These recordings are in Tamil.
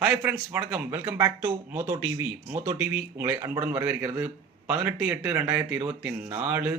ஹாய் ஃப்ரெண்ட்ஸ் வணக்கம். Welcome back to Motho TV Motho TV உங்களை அன்புடன் வரவேற்கிறது. பதினெட்டு எட்டு ரெண்டாயிரத்தி இருபத்தி நாலு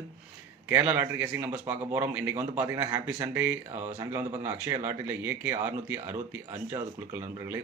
கேரளா லாட்ரி கேசிங் நம்பர்ஸ் பார்க்க போகிறோம் இன்றைக்கி வந்து பார்த்தீங்கன்னா ஹாப்பி சண்டே சண்டேல வந்து பார்த்தீங்கன்னா அக்ஷய லாட்ரியில் ஏகே அறுநூற்றி அறுபத்தி அஞ்சாவது குழுக்கள் நண்பர்களே.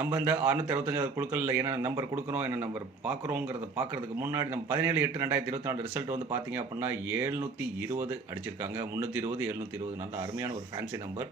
நம்ம இந்த அறுநூற்றி அறுபத்தஞ்சாவது குழுக்களில் என்னென்ன நம்பர் கொடுக்குறோம் என்ன நம்பர் பார்க்குறோங்கிறத பார்க்குறதுக்கு முன்னாடி நம்ம பதினேழு எட்டு ரெண்டாயிரத்தி இருபத்தி நாலு ரிசல்ட் வந்து பார்த்தீங்க அப்படின்னா ஏழ்நூற்றி இருபது அடிச்சிருக்காங்க. முந்நூற்றி இருபது எழுநூற்றி இருபது. நல்ல அருமையான ஒரு ஃபேன்சி நம்பர்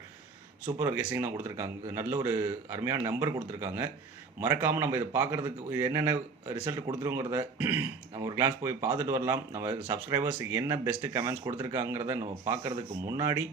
சூப்பர் ஒரு கெஸ்டிங் தான் கொடுத்துருக்காங்க. நல்ல ஒரு அருமையான நம்பர் கொடுத்துருக்காங்க. மறக்காமல் நம்ம இதை பார்க்குறதுக்கு என்னென்ன ரிசல்ட் கொடுத்துருங்கிறத நம்ம ஒரு கிளாஸ் போய் பார்த்துட்டு வரலாம். நம்ம சப்ஸ்கிரைபர்ஸ் என்ன பெஸ்ட்டு கமெண்ட்ஸ் கொடுத்துருக்காங்கிறத நம்ம பார்க்குறதுக்கு முன்னாடி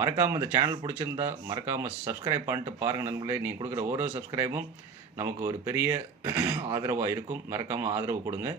மறக்காமல் இந்த சேனல் பிடிச்சிருந்தா மறக்காமல் சப்ஸ்கிரைப் பண்ணிட்டு பாருங்கள் நண்பர்களே. நீங்கள் கொடுக்குற ஒரு சப்ஸ்கிரைபும் நமக்கு ஒரு பெரிய ஆதரவாக இருக்கும். மறக்காமல் ஆதரவு கொடுங்க.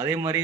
அதே மாதிரி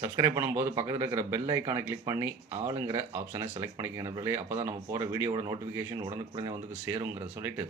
சப்ஸ்கிரைப் பண்ணும்போது பக்கத்தில் இருக்கிற பெல் ஐக்கானை கிளிக் பண்ணி ஆளுங்கிற ஆப்ஷனை செலக்ட் பண்ணிக்கங்க நண்பர்களே. அப்போ தான் நம்ம போகிற வீடியோவோட நோட்டிஃபிகேஷன் உடனுக்குடனே வந்து சேருங்கிறத சொல்லிட்டு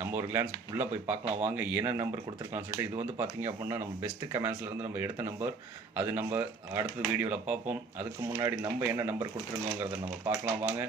நம்ம ஒரு கிளான்ஸ் உள்ளே போய் பார்க்கலாம். வாங்க என்ன நம்பர் கொடுத்துருக்கலாம்னு சொல்லிட்டு இது வந்து பார்த்தீங்க அப்படின்னா நம்ம பெஸ்ட்டு கமெண்ட்ஸ்லேருந்து நம்ம எடுத்த நம்பர் அது நம்ம அடுத்த வீடியோவில் பார்ப்போம். அதுக்கு முன்னாடி நம்ம என்ன நம்பர் கொடுத்துருந்தோங்கிறத நம்ம பார்க்கலாம். வாங்க.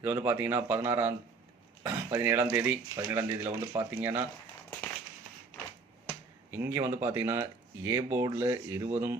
இது வந்து பார்த்திங்கன்னா பதினாறாம் பதினேழாம் தேதி. பதினேழாம் தேதியில் வந்து பார்த்திங்கன்னா இங்கே வந்து பார்த்தீங்கன்னா ஏ போர்டில் இருபதும்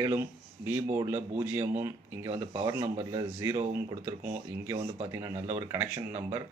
ஏழும் பி போர்டில் பூஜ்ஜியமும் இங்கே வந்து பவர் நம்பரில் ஜீரோவும் கொடுத்துருக்கோம். இங்கே வந்து பார்த்தீங்கன்னா நல்ல ஒரு கனெக்ஷன் நம்பர்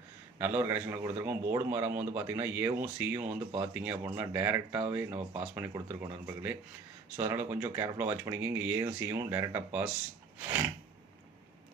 நல்ல ஒரு கனெக்ஷனில் கொடுத்துருக்கோம். போர்டு மாறாமல் வந்து பார்த்திங்கன்னா ஏவும் சியும் வந்து பார்த்தீங்க அப்படின்னா டேரெக்டாகவே நம்ம பாஸ் பண்ணி கொடுத்துருக்கோம் நண்பர்களே. ஸோ அதனால் கொஞ்சம் கேர்ஃபுல்லாக வாட்ச் பண்ணிக்கிங்க. இங்கே ஏவும் சியும் டேரெக்டாக பாஸ்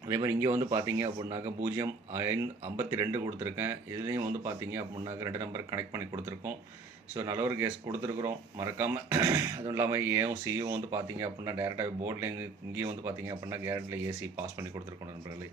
அதே மாதிரி இங்கே வந்து பார்த்தீங்க அப்படின்னாக்கா பூஜ்ஜியம் ஐந் ஐம்பத்தி ரெண்டு கொடுத்துருக்கேன். இதுலேயும் வந்து பார்த்தீங்க அப்படின்னாக்கா ரெண்டு நம்பர் கனெக்ட் பண்ணி கொடுத்துருக்கோம். ஸோ நல்ல ஒரு கேஸ் கொடுத்துருக்குறோம். மறக்காமல் அதுவும் இல்லாமல் ஏவும் சியும் வந்து பார்த்தீங்க அப்படின்னா டேரெக்டாக போர்ட்லேயும் இங்கேயும் வந்து பார்த்தீங்க அப்படின்னா கேரண்டில் ஏசி பாஸ் பண்ணி கொடுத்துருக்கோம் நண்பர்களே.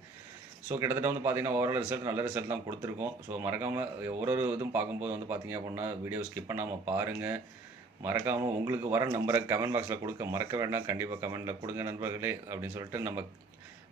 ஸோ கிட்டத்தட்ட வந்து பார்த்தீங்கன்னா ஓவரால் ரிசல்ட் நல்ல ரிசல்ட் தான் கொடுத்துருக்கோம். ஸோ மறக்காமல் ஒரு ஒரு இதுவும் பார்க்கும்போது வந்து பார்த்தீங்க அப்படின்னா வீடியோ ஸ்கிப் பண்ணாமல் பாருங்கள் மறக்காமல் உங்களுக்கு வர நம்பரை கமெண்ட் பாக்ஸில் கொடுக்க மறக்க வேண்டாம். கண்டிப்பாக கமெண்ட்டில் கொடுங்க நண்பர்களே அப்படின்னு சொல்லிட்டு நம்ம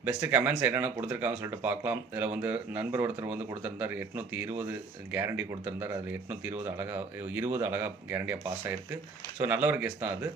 பெஸ்ட்டு கமெண்ட்ஸ் என்னென்ன கொடுத்துருக்காங்கன்னு சொல்லிட்டு பார்க்கலாம். இதில் வந்து நண்பர் ஒருத்தர் வந்து கொடுத்துருந்தார் எட்நூற்றி இருபது கேரண்டி கொடுத்துருந்தார். அதில் எட்நூற்றி இருபது அழகாக இருபது அழகாக கேரண்டியாக பாஸ் ஆகிருக்கு ஸோ நல்ல ஒரு கெஸ் தான் அது.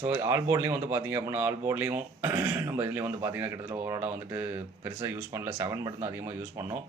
ஸோ ஆல் போர்ட்லேயும் வந்து பார்த்திங்க அப்படின்னா ஆல் போர்ட்லேயும் நம்ம இதுலேயும் வந்து பார்த்திங்கன்னா கிட்டத்தட்ட ஓவராலாக வந்துட்டு பெருசாக யூஸ் பண்ணல. செவன் மட்டும் தான் அதிகமாக யூஸ் பண்ணோம்.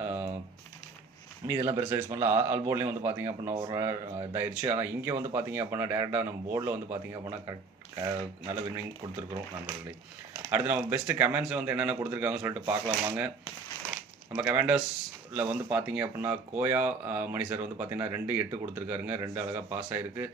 ஆஹ் மீதெல்லாம் பெருசாக யூஸ் பண்ணல. ஆல் போர்ட்லேயும் வந்து பார்த்தீங்க அப்படின்னா ஒரு இதாகிடுச்சு ஆனால் இங்கே வந்து பார்த்தீங்க அப்படின்னா டேரெக்டாக நம்ம போர்டில் வந்து பார்த்திங்க அப்படின்னா கரெக்ட் நல்ல வின்விங் கொடுத்துருக்குறோம் நண்பர்களே. அடுத்து நம்ம பெஸ்ட்டு கமெண்ட்ஸ் வந்து என்னென்ன கொடுத்துருக்காங்கன்னு சொல்லிட்டு பார்க்கலாம் வாங்க. நம்ம கமெண்டர்ஸில் வந்து பார்த்தீங்க அப்படின்னா கோயா மணி சார் வந்து பார்த்தீங்கன்னா ரெண்டு எட்டு கொடுத்துருக்காருங்க. ரெண்டு அழகாக பாஸ் ஆகிருக்கு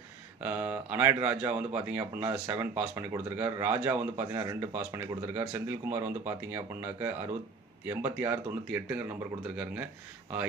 அனாய்டு ராஜா வந்து பார்த்தீங்க அப்படின்னா செவன் பாஸ் பண்ணி கொடுத்துருக்காரு. ராஜா வந்து பார்த்தீங்கன்னா ரெண்டு பாஸ் பண்ணி கொடுத்துருக்காரு. செந்தில்குமார் வந்து பார்த்தீங்க அப்படின்னாக்க அறுபத் எண்பத்தி ஆறு தொண்ணூற்றி எட்டுங்கிற நம்பர் கொடுத்துருக்காருங்க.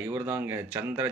இவர் தான் இங்கே சந்திர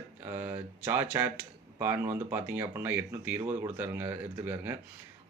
சா சாட் பான் வந்து பார்த்தீங்க அப்படின்னா எட்நூற்றி இருபது கொடுத்தாருங்க எடுத்துருக்காருங்க.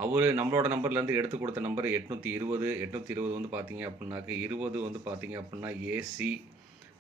அவர் நம்மளோட நம்பர்லேருந்து எடுத்து கொடுத்த நம்பர் எட்நூற்றி இருபது எட்நூற்றி இருபது வந்து பார்த்தீங்க அப்படின்னாக்க இருபது வந்து பார்த்தீங்க அப்படின்னா ஏசி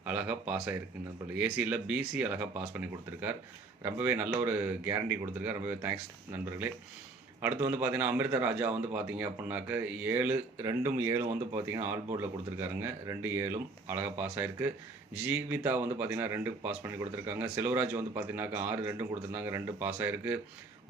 அழகாக பாஸ் ஆகிருக்கு நண்பர்கள். ஏசியில் பிசி அழகாக பாஸ் பண்ணி கொடுத்துருக்கார். ரொம்பவே நல்ல ஒரு கேரண்டி கொடுத்துருக்கார். ரொம்பவே தேங்க்ஸ் நண்பர்களே. அடுத்து வந்து பார்த்தீங்கன்னா அமிர்த ராஜா வந்து பார்த்தீங்க அப்படின்னாக்க ஏழு ரெண்டும் ஏழும் வந்து பார்த்தீங்கன்னா ஆல் போர்டில் கொடுத்துருக்காருங்க. ரெண்டு ஏழும் அழகாக பாஸ் ஆகிருக்கு ஜீவிதா வந்து பார்த்தீங்கன்னா ரெண்டு பாஸ் பண்ணி கொடுத்துருக்காங்க. செல்வராஜ் வந்து பார்த்தீங்கன்னாக்கா ஆறு ரெண்டும் கொடுத்துருந்தாங்க. ரெண்டு பாஸ் ஆகிருக்கு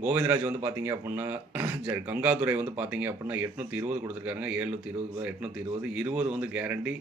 கோவிந்தராஜ் வந்து பார்த்தீங்க அப்படின்னா சரி கங்காதுரை வந்து பார்த்தீங்க அப்படின்னா எட்நூற்றி இருபது கொடுத்துருக்காருங்க. எழுநூற்றி இருபது எட்நூற்றி இருபது இருபது வந்து கேரண்டி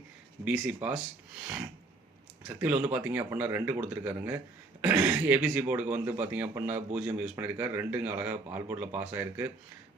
பிசி பாஸ் சக்தியில் வந்து பார்த்தீங்க அப்படின்னா ரெண்டு கொடுத்துருக்காருங்க. ஏபிசி போர்டுக்கு வந்து பார்த்தீங்க அப்படின்னா பூஜ்ஜியம் யூஸ் பண்ணியிருக்காரு ரெண்டுங்க அழகாக ஆல் போர்டில் பாஸ் ஆயிருக்கு.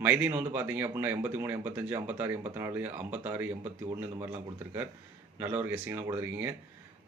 மைதீன் வந்து பார்த்தீங்க அப்படின்னா எண்பத்தி மூணு எண்பத்தஞ்சு ஐம்பத்தாறு எண்பத்தி நாலு ஐம்பத்தாறு எண்பத்தி ஒன்று இந்த மாதிரிலாம் கொடுத்துருக்காரு. நல்ல ஒரு கெஸ்டிங்லாம் கொடுத்துருக்கீங்க.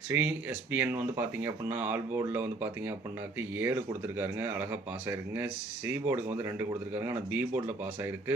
ஸ்ரீ எஸ்பிஎன் வந்து பார்த்தீங்க அப்படின்னா ஆல் போர்டில் வந்து பார்த்தீங்க அப்படின்னாக்கு ஏழு கொடுத்துருக்காருங்க. அழகாக பாஸ் ஆயிருக்குங்க. சி போர்டுக்கு வந்து ரெண்டு கொடுத்துருக்காருங்க. ஆனால் பி போர்டில் பாஸ் ஆகிருக்கு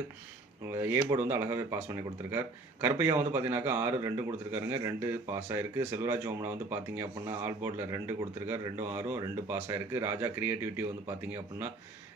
ஏ போர்டு வந்து அழகாகவே பாஸ் பண்ணி கொடுத்துருக்கார். கருப்பையா வந்து பார்த்தீங்கன்னாக்கா ஆறு ரெண்டு கொடுத்துருக்காருங்க. ரெண்டு பாஸ் ஆயிருக்கு. செல்வராஜ் ஓமனா வந்து பார்த்தீங்க அப்படின்னா ஆல் போர்டில் ரெண்டு கொடுத்துருக்காரு. ரெண்டும் ஆறும் ரெண்டு பாஸ் ஆயிருக்கு. ராஜா கிரியேட்டிவிட்டி வந்து பார்த்தீங்க அப்படின்னா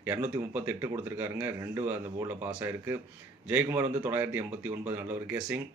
இரநூத்தி முப்பத்தெட்டு கொடுத்துருக்காருங்க. ரெண்டு அந்த போர்டில் பாஸ் ஆயிருக்கு. ஜெயக்குமார் வந்து தொள்ளாயிரத்தி எண்பத்தி ஒன்பது நல்ல ஒரு கேசிங்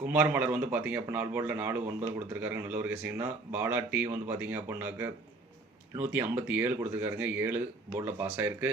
குமார் மலர் வந்து பார்த்தீங்க அப்படின்னா நாலு போர்டில் நாலு ஒன்பது கொடுத்துருக்காருங்க. நல்ல ஒரு கேசிங் தான். பாலா டி வந்து பார்த்தீங்க அப்படின்னாக்க நூற்றி ஐம்பத்தி ஏழு கொடுத்துருக்காருங்க. ஏழு போர்டில் பாஸ் ஆகிருக்கு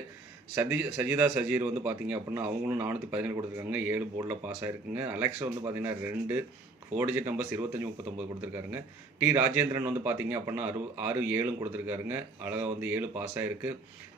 சதி சஜிதா சஜீர் வந்து பார்த்தீங்க அப்படின்னா அவங்களும் நானூற்றி பதினேழு கொடுத்துருக்காங்க. ஏழு போர்டில் பாஸ் ஆகிருக்குங்க அலெக்ஸ் வந்து பார்த்தீங்கன்னா ரெண்டு ஃபோர் டிஜிட் நம்பர்ஸ் இருபத்தஞ்சி முப்பத்தொம்பது கொடுத்துருக்காருங்க. டி ராஜேந்திரன் வந்து பார்த்தீங்க அப்படின்னா அறு ஆறு ஏழும் கொடுத்துருக்காருங்க. அழகாக வந்து ஏழு பாஸ் ஆகிருக்கு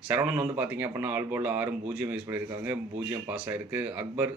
சரவணன் வந்து பார்த்தீங்க அப்படின்னா ஆல் போர்டில் ஆறும் பூஜ்ஜியம் யூஸ் பண்ணியிருக்காங்க. பூஜ்ஜியம் பாஸ் ஆகிருக்கு அக்பர்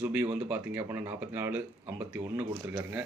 சுபி வந்து பார்த்தீங்க அப்படின்னா நாற்பத்தி நாலு ஐம்பத்தி ஒன்று கொடுத்துருக்காருங்க.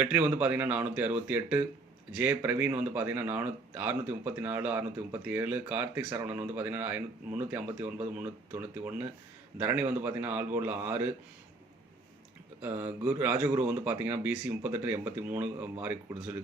வெற்றி வந்து பார்த்தீங்கன்னா நானூற்றி அறுபத்தி எட்டு ஜே பிரவீன் வந்து பார்த்தீங்கன்னா நானூத் அறுநூற்றி முப்பத்தி நாலு அறுநூற்றி முப்பத்தி ஏழு கார்த்திக் சரவணன் வந்து பார்த்தீங்கன்னா ஐநூ முந்நூற்றி ஐம்பத்தி ஒன்பது முந்நூற்றி தொண்ணூற்றி ஒன்று தரணி வந்து பார்த்தீங்கன்னா ஆல்போர்டில் ஆறு குரு ராஜகுரு வந்து பார்த்தீங்கன்னா பிசி முப்பத்தெட்டு எண்பத்தி மூணு மாறி கொடுத்து சொல்லி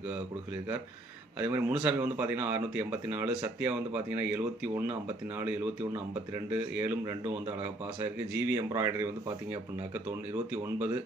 அதே மாதிரி முனுசாமி வந்து பார்த்தீங்கன்னா அறுநூற்றி எண்பத்தி நாலு சத்யா வந்து பார்த்தீங்கன்னா எழுபத்தி ஒன்று ஐம்பத்தி நாலு எழுபத்தி ஒன்று ஐம்பத்தி ரெண்டு ஏழும் ரெண்டும் வந்து அழகாக பாஸ் ஆகிருக்கு ஜிவி எம்ப்ராய்டரி வந்து பார்த்தீங்க அப்படின்னாக்கா தொண்ணூ இருபத்தி ஒன்பது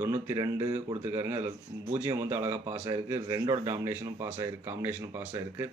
தொண்ணூற்றி ரெண்டு கொடுத்துருக்காருங்க. அதில் பூஜ்ஜியம் வந்து அழகாக பாஸ் ஆகிருக்கு ரெண்டோட டாமினேஷனும் பாஸ் ஆகிருக்கு காம்பினேஷனும் பாஸ் ஆகிருக்கு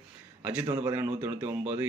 அஜித் வந்து பார்த்தீங்கன்னா நூற்றி தொண்ணூற்றி ஒம்பது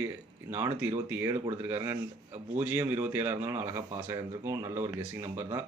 நானூற்றி இருபத்தி ஏழு கொடுத்துருக்காருங்க. பூஜ்ஜியம் இருபத்தி ஏழாக இருந்தாலும் அழகாக பாஸ் ஆகிருந்திருக்கும் நல்ல ஒரு கெஸ்ஸிங் நம்பர் தான்.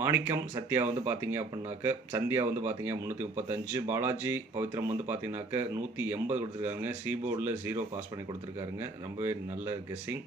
மாணிக்கம் சத்யா வந்து பார்த்தீங்க அப்படின்னாக்க சந்தியா வந்து பார்த்தீங்க முந்நூற்றி முப்பத்தஞ்சு பாலாஜி பவித்ரம் வந்து பார்த்தீங்கன்னாக்க நூற்றி எண்பது கொடுத்துருக்காருங்க சி போர்டில் ஜீரோ பாஸ் பண்ணி கொடுத்துருக்காருங்க. ரொம்பவே நல்ல கெஸ்ஸிங்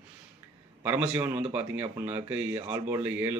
பரமசிவன் வந்து பார்த்தீங்க அப்படின்னாக்க ஆல் போர்டில் ஏழு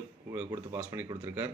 கொடுத்து பாஸ் பண்ணி கொடுத்துருக்கார்.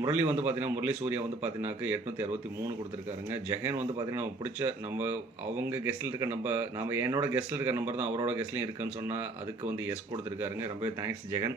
முரளி வந்து பார்த்தீங்கன்னா முரளி சூர்யா வந்து பார்த்தீங்கன்னாக்க எட்நூற்றி அறுபத்தி மூணு கொடுத்துருக்காருங்க. ஜெகன் வந்து பார்த்தீங்கன்னா நம்ம பிடிச்ச நம்ம அவங்க கெஸ்ட்டில் இருக்க நம்ம நம்ம என்னோட கெஸ்ட்டில் இருக்க நம்பர் தான் அவரோட கெஸ்ட்லையும் இருக்குன்னு சொன்னால் அதுக்கு வந்து எஸ் கொடுத்துருக்காருங்க. ரொம்பவே தேங்க்ஸ் ஜெகன்.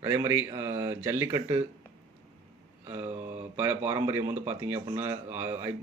அதே மாதிரி ஜல்லிக்கட்டு ப பாரம்பரியம் வந்து பார்த்தீங்க அப்படின்னா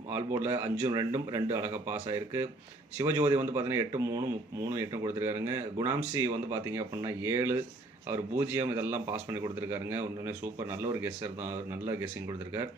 ஆல்போர்டில் அஞ்சும் ரெண்டும் ரெண்டு அழகாக பாஸ் ஆகிருக்கு சிவஜோதி வந்து பார்த்தீங்கன்னா எட்டு மூணு முப்- மூணு எட்டும் கொடுத்துருக்காருங்க. குணாம்சி வந்து பார்த்தீங்க அப்படின்னா ஏழு அவர் பூஜ்ஜியம் இதெல்லாம் பாஸ் பண்ணி கொடுத்துருக்காருங்க. உண்மையிலே சூப்பர் நல்ல ஒரு கெஸ்ஸர் தான். அவர் நல்ல கெஸ்ஸிங் கொடுத்துருக்கார்.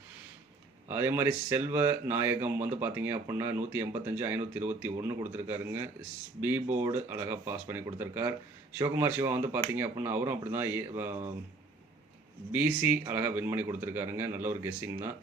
அதே மாதிரி செல்வ நாயகம் வந்து பார்த்தீங்க அப்படின்னா நூற்றி எண்பத்தஞ்சு ஐநூற்றி இருபத்தி ஒன்று கொடுத்துருக்காருங்க. பி போர்டு அழகாக பாஸ் பண்ணி கொடுத்துருக்கார். சிவகுமார் சிவா வந்து பார்த்தீங்க அப்படின்னா அவரும் அப்படி தான் பிசி அழகாக வின் பண்ணி கொடுத்துருக்காருங்க. நல்ல ஒரு கெஸ்ஸிங் தான்.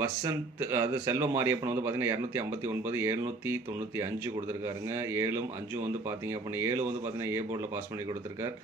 வசந்த் அது செல்வ மாரியப்பன் வந்து பார்த்தீங்கன்னா இரநூத்தி ஐம்பத்தி ஒன்பது எழுநூற்றி தொண்ணூற்றி அஞ்சு கொடுத்துருக்காருங்க. ஏழும் அஞ்சும் வந்து பார்த்தீங்க அப்படின்னா ஏழு வந்து பார்த்தீங்கன்னா ஏ போர்டில் பாஸ் பண்ணி கொடுத்துருக்கார்.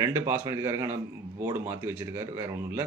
ரெண்டு பாஸ் பண்ணியிருக்காருங்க ஆனால் போர்டு மாற்றி வச்சுருக்காரு வேறு ஒன்றும் இல்லை.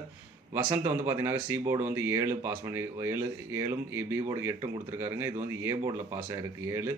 வசந்த் வந்து பார்த்தீங்கன்னா சி போர்டு வந்து ஏழு பாஸ் பண்ணி ஏழு ஏழும் பி போர்டுக்கு எட்டும் கொடுத்துருக்காருங்க. இது வந்து ஏ போர்டில் பாஸ் ஆகிருக்கு ஏழு.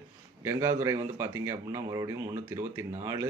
கங்காதுரை வந்து பார்த்தீங்க அப்படின்னா மறுபடியும் முந்நூற்றி இருபத்தி நாலு.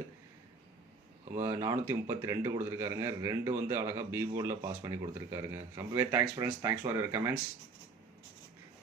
நானூற்றி முப்பத்தி ரெண்டு கொடுத்துருக்காருங்க. ரெண்டு வந்து அழகாக பி போர்டில் பாஸ் பண்ணி கொடுத்துருக்காருங்க. ரொம்பவே thanks friends thanks for your comments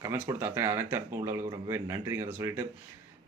comments கொடுத்த அத்தனை அனைத்து அற்பும் உள்ளவர்களுக்கு ரொம்பவே நன்றிங்கிறத சொல்லிட்டு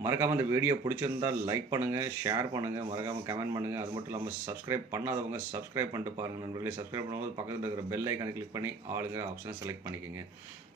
மறக்காமல் இந்த வீடியோ பிடிச்சிருந்தால் லைக் பண்ணுங்கள் ஷேர் பண்ணுங்கள் மறக்காமல் கமெண்ட் பண்ணுங்கள் அது மட்டும் இல்லாமல் சப்ஸ்கிரைப் பண்ணாதவங்க சப்ஸ்கிரைப் பண்ணிட்டு பாருங்கள் நண்பர்களே. சப்ஸ்கிரைப் பண்ணும்போது பக்கத்தில் இருக்கிற பெல் ஐக்கானை கிளிக் பண்ணி ஆளுங்க ஆப்ஷனை செலக்ட் பண்ணிக்கோங்க.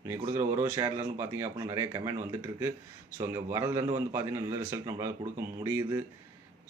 நீங்கள் கொடுக்குற ஒரு ஒரு ஷேர்லேருந்து பார்த்தீங்க அப்படின்னா நிறைய கமெண்ட் வந்துட்டுருக்கு ஸோ அங்கே வரதுலேருந்து வந்து பார்த்தீங்கன்னா நல்ல ரிசல்ட் நம்மளால் கொடுக்க முடியுது.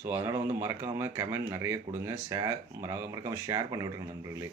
ஸோ அதனால் வந்து மறக்காமல் கமெண்ட் நிறைய கொடுங்க. ஷேர் மறக்க மறக்காமல் ஷேர் பண்ணி விட்ருங்க நண்பர்களே.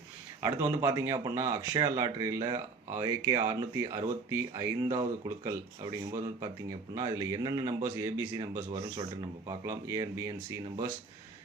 அடுத்து வந்து பார்த்தீங்க அப்படின்னா அக்ஷயா லாட்ரியில் ஏகே அறுநூற்றி அறுபத்தி ஐந்தாவது குழுக்கள் அப்படிங்கும்போது வந்து பார்த்தீங்க அப்படின்னா இதில் என்னென்ன நம்பர்ஸ் ஏபிசி நம்பர்ஸ் வரும்னு சொல்லிட்டு நம்ம பார்க்கலாம் ஏஎன் பிஎன்சி நம்பர்ஸ்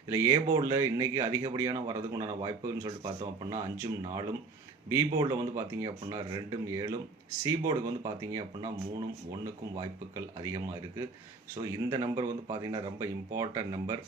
இதில் ஏ போர்டில் இன்றைக்கி அதிகப்படியான வரதுக்கு உண்டான வாய்ப்புன்னு சொல்லிட்டு பார்த்தோம் அப்படின்னா அஞ்சும் நாலும். பி போர்டில் வந்து பார்த்தீங்க அப்படின்னா ரெண்டும் ஏழும் சி போர்டுக்கு வந்து பார்த்தீங்க அப்படின்னா மூணும் ஒன்றுக்கும் வாய்ப்புகள் அதிகமாக இருக்குது ஸோ இந்த நம்பர் வந்து பார்த்தீங்கன்னா ரொம்ப இம்பார்ட்டன்ட் நம்பர்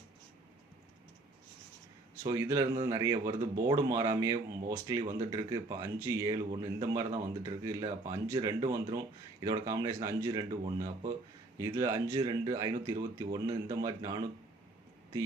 ஸோ இதிலிருந்து நிறைய வருது. போர்டு மாறாமையே மோஸ்ட்லி வந்துட்டுருக்கு இப்போ அஞ்சு ஏழு ஒன்று இந்த மாதிரி தான் வந்துட்டுருக்கு இல்லை அப்போ அஞ்சு ரெண்டு வந்துடும் இதோட காம்பினேஷன் அஞ்சு ரெண்டு ஒன்று அப்போ இதில் அஞ்சு ரெண்டு ஐநூற்றி இருபத்தி ஒன்று இந்த மாதிரி நானூற்றி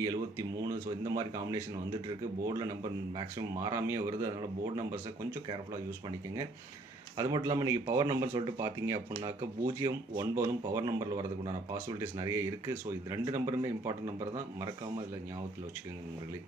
எழுபத்தி மூணு. ஸோ இந்த மாதிரி காம்பினேஷன் வந்துட்டு இருக்கு போர்டில் நம்பர் மேக்ஸிமம் மாறாமையே வருது. அதனால் போர்டு நம்பர்ஸை கொஞ்சம் கேர்ஃபுல்லாக யூஸ் பண்ணிக்கோங்க. அது மட்டும் இல்லாமல் நீங்கள் பவர் நம்பர்னு சொல்லிட்டு பார்த்தீங்க அப்படின்னாக்க பூஜ்ஜியம் ஒன்பதும் பவர் நம்பரில் வரதுக்கு உண்டான பாசிபிலிட்டிஸ் நிறைய இருக்குது ஸோ இது ரெண்டு நம்பருமே இம்பார்ட்டன்ட் நம்பர் தான். மறக்காமல் இதில் ஞாபகத்தில் வச்சுக்கோங்க நண்பர்களே.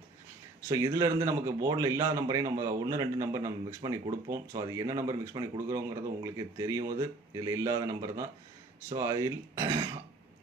ஸோ இதிலேருந்து நமக்கு போர்டில் இல்லாத நம்பரையும் நம்ம ஒன்று ரெண்டு நம்பர் நம்ம மிக்ஸ் பண்ணி கொடுப்போம். ஸோ அது என்ன நம்பர் மிக்ஸ் பண்ணி கொடுக்குறோங்கிறது உங்களுக்கே தெரியும். அது இதில் இல்லாத நம்பர் தான். ஸோ அதில்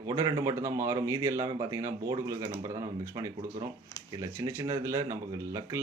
ஒன்று ரெண்டு மட்டும்தான் மாறும். மீதி எல்லாமே பார்த்தீங்கன்னா போர்டுகளுக்கு நம்பர் தான் நம்ம மிக்ஸ் பண்ணி கொடுக்குறோம். இதில் சின்ன சின்ன இதில் நமக்கு லக்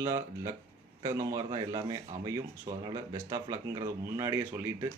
லக் தகுந்த மாதிரி தான் எல்லாமே அமையும். ஸோ அதனால் பெஸ்ட் ஆஃப் லக்குங்கிறத முன்னாடியே சொல்லிட்டு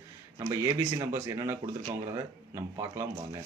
நம்ம ஏபிசி நம்பர்ஸ் என்னென்ன கொடுத்துருக்கோங்கிறத நம்ம பார்க்கலாம் வாங்க.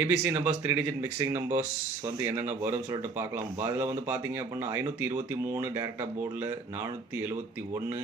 ABC numbers three digit mixing numbers வந்து என்னென்ன வரும்னு சொல்லிட்டு பார்க்கலாம். அதில் வந்து பார்த்தீங்க அப்படின்னா ஐநூற்றி இருபத்தி மூணு டேரெக்டாக போர்டில் நானூற்றி எழுபத்தி ஒன்று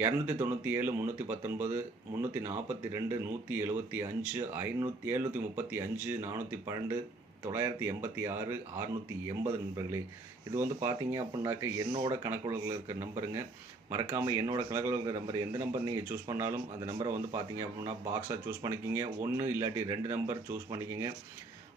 இரநூத்தி தொண்ணூற்றி ஏழு முந்நூற்றி பத்தொன்பது முந்நூற்றி நாற்பத்தி ரெண்டு நூற்றி எழுபத்தி அஞ்சு ஐநூற்றி எழுநூற்றி முப்பத்தி அஞ்சு நானூற்றி பன்னெண்டு தொள்ளாயிரத்தி எண்பத்தி ஆறு அறுநூற்றி எண்பது நண்பர்களே. இது வந்து பார்த்தீங்க அப்படின்னாக்க என்னோட கணக்குகளில் இருக்கிற நம்பருங்க. மறக்காமல் என்னோட கணக்கில் இருக்கிற நம்பர் எந்த நம்பர் நீங்கள் சூஸ் பண்ணாலும் அந்த நம்பரை வந்து பார்த்தீங்க அப்படின்னா பாக்ஸாக சூஸ் பண்ணிக்கிங்க. ஒன்று இல்லாட்டி ரெண்டு நம்பர் சூஸ் பண்ணிக்கோங்க.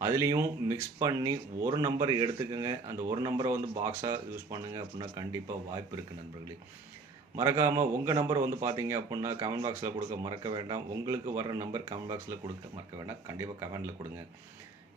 அதுலேயும் மிக்ஸ் பண்ணி ஒரு நம்பர் எடுத்துக்கோங்க. அந்த ஒரு நம்பரை வந்து பாக்ஸாக யூஸ் பண்ணுங்கள் அப்படின்னா கண்டிப்பாக வாய்ப்பு இருக்குது நண்பர்களே. மறக்காமல் உங்கள் நம்பர் வந்து பார்த்தீங்க அப்படின்னா கமெண்ட் பாக்ஸில் கொடுக்க மறக்க வேண்டாம். உங்களுக்கு வர்ற நம்பர் கமெண்ட் பாக்ஸில் கொடுக்க மறக்க வேண்டாம். கண்டிப்பாக கமெண்டில் கொடுங்க.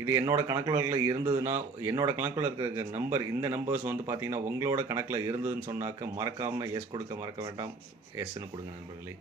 இது என்னோட கணக்குகளில் இருந்ததுன்னா என்னோட கணக்கில் இருக்கிற நம்பர் இந்த நம்பர்ஸ் வந்து பார்த்தீங்கன்னா உங்களோட கணக்கில் இருந்ததுன்னு சொன்னாக்க மறக்காமல் எஸ் கொடுக்க மறக்க வேண்டாம். எஸ்ன்னு கொடுங்க நண்பர்களே.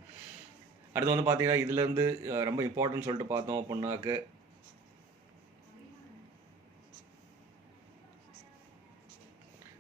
அடுத்து வந்து பார்த்தீங்கன்னா இதுலேருந்து ரொம்ப இம்பார்ட்டன்ட் சொல்லிட்டு பார்த்தோம் அப்படின்னாக்க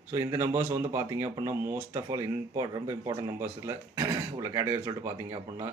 ஸோ இந்த நம்பர்ஸ் வந்து பார்த்தீங்க அப்படின்னா மோஸ்ட் ஆஃப் ஆல் இம்பார்ட் ரொம்ப இம்பார்ட்டன்ட் நம்பர்ஸில் உள்ள கேட்டகரி சொல்லிட்டு பார்த்தீங்க அப்படின்னா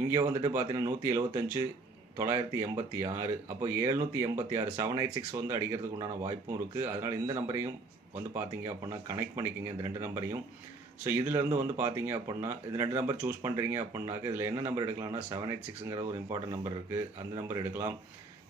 இங்கே வந்துட்டு பார்த்தீங்கன்னா நூற்றி எழுபத்தஞ்சு தொள்ளாயிரத்தி எண்பத்தி ஆறு. அப்போ எழுநூற்றி எண்பத்தி ஆறு செவன் எயிட் சிக்ஸ் வந்து அடிக்கிறதுக்கு உண்டான வாய்ப்பும் இருக்குது அதனால் இந்த நம்பரையும் வந்து பார்த்தீங்க அப்படின்னா கனெக்ட் பண்ணிக்கிங்க இந்த ரெண்டு நம்பரையும் ஸோ இதுலேருந்து வந்து பார்த்தீங்க அப்படின்னா இது ரெண்டு நம்பர் சூஸ் பண்ணுறீங்க அப்படின்னாக்க இதில் என்ன நம்பர் எடுக்கலாம்னா செவன் எயிட் சிக்ஸுங்கிற ஒரு இம்பார்ட்டன்ட் நம்பர் இருக்குது அந்த நம்பர் எடுக்கலாம்.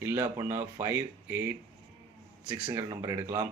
இல்லை அப்படின்னா ஃபைவ் எயிட் சிக்ஸுங்கிற நம்பர் எடுக்கலாம்.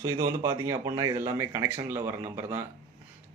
ஸோ இது வந்து பார்த்தீங்க அப்படின்னா இது எல்லாமே கனெக்ஷனில் வர நம்பர் தான்.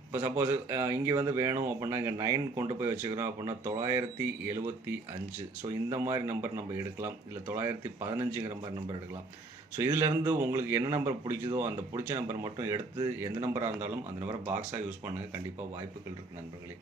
இப்போ சப்போஸ் இங்கே வந்து வேணும் அப்படின்னா இங்கே நைன் கொண்டு போய் வச்சுக்கிறோம் அப்படின்னா தொள்ளாயிரத்தி எழுபத்தி அஞ்சு. ஸோ இந்த மாதிரி நம்பர் நம்ம எடுக்கலாம். இல்லை தொள்ளாயிரத்தி பதினஞ்சுங்கிற மாதிரி நம்பர் எடுக்கலாம். ஸோ இதிலேருந்து உங்களுக்கு என்ன நம்பர் பிடிச்சதோ அந்த பிடிச்ச நம்பர் மட்டும் எடுத்து எந்த நம்பராக இருந்தாலும் அந்த நம்பரை பாக்ஸாக யூஸ் பண்ணுங்கள் கண்டிப்பாக வாய்ப்புகள் இருக்குது நண்பர்களே.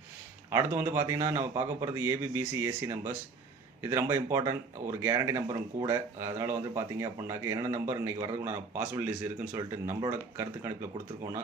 அடுத்து வந்து பார்த்திங்கன்னா நம்ம பார்க்க போகிறது ஏபிபிசி ஏசி நம்பர்ஸ் இது ரொம்ப இம்பார்ட்டன்ட் ஒரு கேரண்டி நம்பரும் கூட. அதனால் வந்து பார்த்தீங்க அப்படின்னாக்க என்னென்ன நம்பர் இன்றைக்கி வர்றதுக்குண்டான பாசிபிலிட்டிஸ் இருக்குன்னு சொல்லிட்டு நம்மளோட கருத்து கணிப்பில் கொடுத்துருக்கோன்னா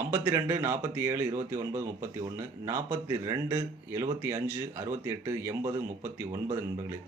ஐம்பத்தி ரெண்டு நாற்பத்தி ஏழு இருபத்தி ஒன்பது முப்பத்தி ஒன்று நாற்பத்தி ரெண்டு எழுபத்தி அஞ்சு அறுபத்தி எட்டு எண்பது முப்பத்தி ஒன்பது நண்பர்களே.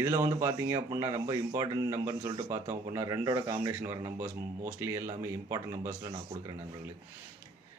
இதில் வந்து பார்த்தீங்க அப்படின்னா ரொம்ப இம்பார்ட்டன்ட் நம்பர்னு சொல்லிட்டு பார்த்தோம் அப்படின்னா ரெண்டோட காம்பினேஷன் வர நம்பர்ஸ் மோஸ்ட்லி எல்லாமே இம்பார்ட்டன்ட் நம்பர்ஸில் நான் கொடுக்குறேன் நண்பர்களே.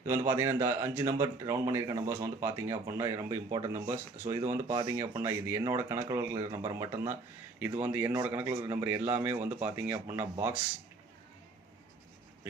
இது வந்து பார்த்தீங்கன்னா இந்த அஞ்சு நம்பர் ரவுண்ட் பண்ணியிருக்க நம்பர்ஸ் வந்து பார்த்தீங்க அப்படின்னா ரொம்ப இம்பார்ட்டன்ட் நம்பர்ஸ் ஸோ இது வந்து பார்த்தீங்க அப்படின்னா இது என்னோட கணக்கில் இருக்கிற நம்பர் மட்டும்தான். இது வந்து என்னோட கணக்கில் இருக்கிற நம்பர் எல்லாமே வந்து பார்த்தீங்க அப்படின்னா பாக்ஸ்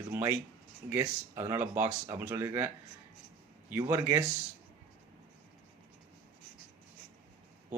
இது மை கெஸ் அதனால் பாக்ஸ் அப்படின்னு சொல்லியிருக்கிறேன் யுவர் கெஸ்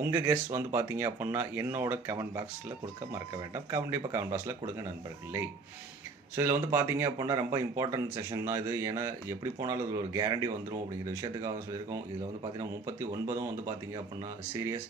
உங்கள் கெஸ் வந்து பார்த்தீங்க அப்படின்னா என்னோட கமெண்ட் பாக்ஸில் கொடுக்க மறக்க வேண்டாம். கண்டிப்பாக கமெண்ட் பாக்ஸில் கொடுங்க நண்பர்களே. ஸோ இதில் வந்து பார்த்தீங்க அப்படின்னா ரொம்ப இம்பார்ட்டன்ட் செஷன் தான் இது. ஏன்னா எப்படி போனாலும் இதில் ஒரு கேரண்டி வந்துடும் அப்படிங்கிற விஷயத்துக்காக சொல்லியிருக்கோம். இதில் வந்து பார்த்தீங்கன்னா முப்பத்தி ஒன்பதும் வந்து பார்த்தீங்க அப்படின்னா சீரியஸ்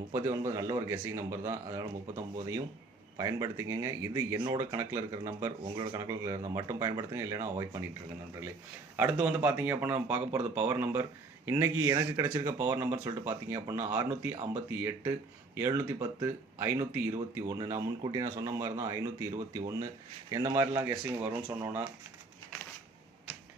முப்பத்தி ஒன்பது நல்ல ஒரு கெஸிங் நம்பர் தான். அதனால் முப்பத்தொம்போதையும் பயன்படுத்திக்கங்க. இது என்னோட கணக்கில் இருக்கிற நம்பர் உங்களோட கணக்கில் இருக்கிற மட்டும் பயன்படுத்துங்க. இல்லைனா அவாய்ட் பண்ணிட்டு இருங்க நண்பர்களே. அடுத்து வந்து பார்த்தீங்க அப்படின்னா நம்ம பார்க்க போகிறது பவர் நம்பர் இன்றைக்கி எனக்கு கிடச்சிருக்க பவர் நம்பர் சொல்லிட்டு பார்த்தீங்க அப்படின்னா அறுநூற்றி ஐம்பத்தி எட்டு எழுநூற்றி பத்து ஐநூற்றி இருபத்தி ஒன்று நான் முன்கூட்டி நான் சொன்ன மாதிரி தான் ஐநூற்றி இருபத்தி ஒன்று எந்த மாதிரிலாம் கெஸ்ஸிங் வரும்னு சொன்னோன்னா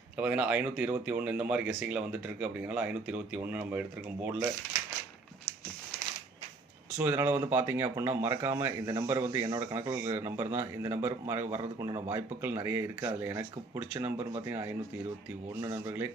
இப்போ பார்த்தீங்கன்னா ஐநூற்றி இருபத்தி ஒன்று இந்த மாதிரி கெஸ்ஸிங்கில் வந்துட்டு இருக்கு அப்படிங்கிறனால ஐநூற்றி இருபத்தி ஒன்று நம்ம எடுத்திருக்கோம் போர்டில் ஸோ இதனால் வந்து பார்த்தீங்க அப்படின்னா மறக்காமல் இந்த நம்பர் வந்து என்னோடய கணக்கில் இருக்கிற நம்பர் தான். இந்த நம்பர் மற வர்றதுக்கு உண்டான வாய்ப்புகள் நிறைய இருக்குது அதில் எனக்கு பிடிச்ச நம்பர் பார்த்தீங்கன்னா ஐநூற்றி இருபத்தி ஒன்று நண்பர்களே.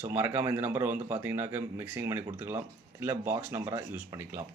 ஸோ மறக்காமல் இந்த நம்பரை வந்து பார்த்தீங்கன்னாக்க மிக்சிங் பண்ணி கொடுத்துக்கலாம். இல்லை பாக்ஸ் நம்பராக யூஸ் பண்ணிக்கலாம்.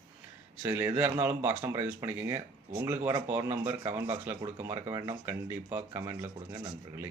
ஸோ இதில் எதாக இருந்தாலும் பாக்ஸ் நம்பரை யூஸ் பண்ணிக்கோங்க. உங்களுக்கு வர பவர் நம்பர் கமெண்ட் பாக்ஸில் கொடுக்க மறக்க வேண்டாம். கண்டிப்பாக கமெண்ட்டில் கொடுங்க நண்பர்களே.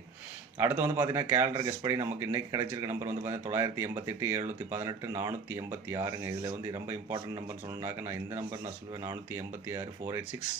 அடுத்து வந்து பார்த்தீங்கன்னா கேலண்டர் கெஸ்ட் படி நமக்கு இன்றைக்கி கிடைச்சிருக்க நம்பர் வந்து பார்த்தீங்கன்னா தொள்ளாயிரத்தி எண்பத்தெட்டு எழுநூற்றி பதினெட்டு நானூற்றி எண்பத்தி ஆறுங்க. இதில் வந்து ரொம்ப இம்பார்ட்டன்ட் நம்பர்னு சொன்னாக்க நான் இந்த நம்பர் நான் சொல்லுவேன். நானூற்றி எண்பத்தி ஆறு ஃபோர் எயிட் சிக்ஸ்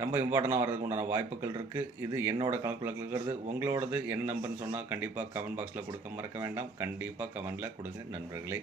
ரொம்ப இம்பார்ட்டண்டாக வரதுக்கு உண்டான வாய்ப்புகள் இருக்குது இது என்னோட கணக்கில் இருக்கிறது. உங்களோடது என்ன நம்பர்னு சொன்னால் கண்டிப்பாக கமெண்ட் பாக்ஸில் கொடுக்க மறக்க வேண்டாம். கண்டிப்பாக கமெண்டில் கொடுங்க நண்பர்களே.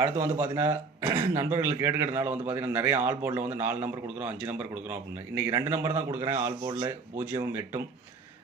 அடுத்து வந்து பார்த்தீங்கன்னா நண்பர்கள் கேட்டுக்கிறதுனால வந்து பார்த்தீங்கன்னா நிறைய ஆல் போர்டில் வந்து நாலு நம்பர் கொடுக்குறோம் அஞ்சு நம்பர் கொடுக்குறோம் அப்படின்னு. இன்றைக்கி ரெண்டு நம்பர் தான் கொடுக்குறேன். ஆல் போர்டில் பூஜ்ஜியமும் எட்டும்.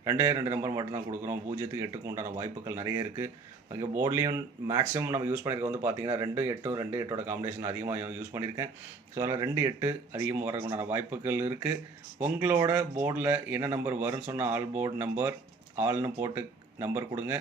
ரெண்டே ரெண்டு நம்பர் மட்டும் தான் கொடுக்குறோம். பூஜ்ஜியத்துக்கு எட்டுக்கு உண்டான வாய்ப்புகள் நிறைய இருக்குது அங்கே போர்ட்லேயும் மேக்ஸிமம் நம்ம யூஸ் பண்ணியிருக்க வந்து பார்த்தீங்கன்னா ரெண்டு எட்டும் ரெண்டு எட்டோட காம்பினேஷன் அதிகமாக யூஸ் பண்ணியிருக்கேன் ஸோ அதில் ரெண்டு எட்டு அதிகமாக வரக்குண்டான வாய்ப்புகள் இருக்குது உங்களோட போர்டில் என்ன நம்பர் வரும்னு சொன்னால் ஆல் போர்டு நம்பர் ஆல்னு போட்டு நம்பர் கொடுங்க.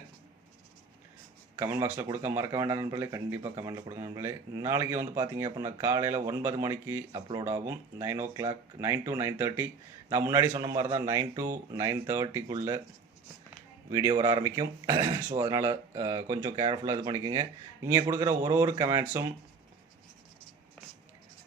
கமெண்ட் பாக்ஸில் கொடுக்க மறக்க வேண்டாம் நண்பர்களே. கண்டிப்பாக கமெண்ட்டில் கொடுங்க நண்பர்களே. நாளைக்கு வந்து பார்த்தீங்க அப்படின்னா காலையில் ஒன்பது மணிக்கு அப்லோட் ஆகும். Nine o'clock nine to nine thirty நான் முன்னாடி சொன்ன மாதிரி தான் நைன் டு நைன் தேர்ட்டிக்குள்ளே வீடியோ வர ஆரம்பிக்கும். ஸோ அதனால் கொஞ்சம் கேர்ஃபுல்லாக இது பண்ணிக்கோங்க. நீங்கள் கொடுக்குற ஒரு ஒரு கமெண்ட்ஸும்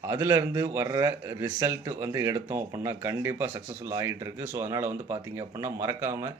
அதுலேருந்து வர்ற ரிசல்ட் வந்து எடுத்தோம் அப்படின்னா கண்டிப்பாக சக்ஸஸ்ஃபுல் ஆகிட்டு இருக்குது ஸோ அதனால் வந்து பார்த்தீங்க அப்படின்னா மறக்காமல்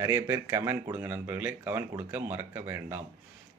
நிறைய பேர் கமெண்ட் கொடுங்க நண்பர்களே. கமெண்ட் கொடுக்க மறக்க வேண்டாம்.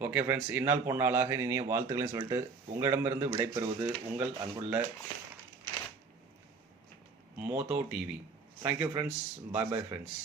ஓகே ஃப்ரெண்ட்ஸ் இந்நாள் பொன்னாளாக இனிய வாழ்த்துக்களையும் சொல்லிட்டு உங்களிடமிருந்து விடைபெறுவது உங்கள் அன்புள்ள Motho TV thank you friends bye bye friends